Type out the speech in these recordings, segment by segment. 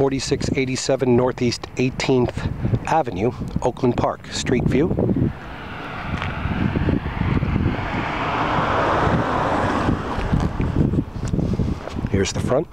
4687 Northeast 18th Avenue, Oakland Park, street view. Here's the front.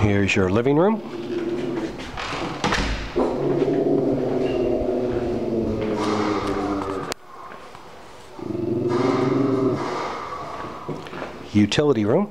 Here's your living room. Utility room.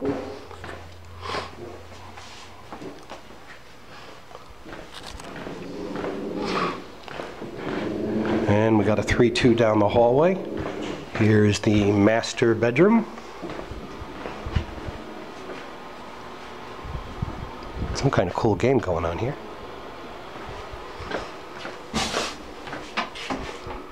And we got a 3-2 down the hallway. Here's the master bedroom. Some kind of cool game going on here.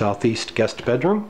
Southeast guest bedroom.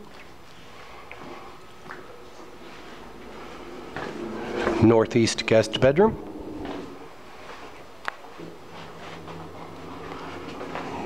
Northeast guest bedroom.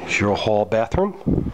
Here's your hall bathroom.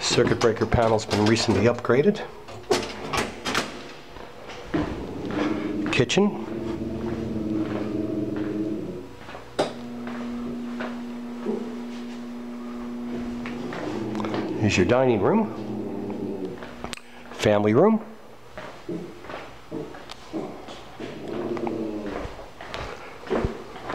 Circuit breaker panel's been recently upgraded. Kitchen. Here's your dining room. Family room.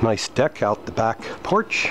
Nice deck out the back porch.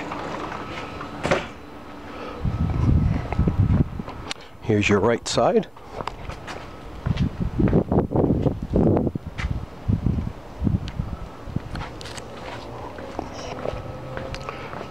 Here's your right side.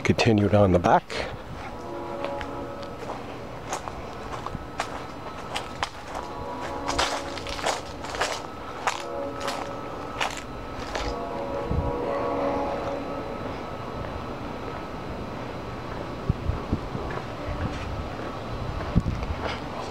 Continued on the back.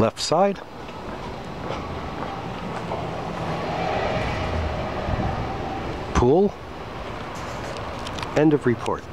left side. Pool. End of report.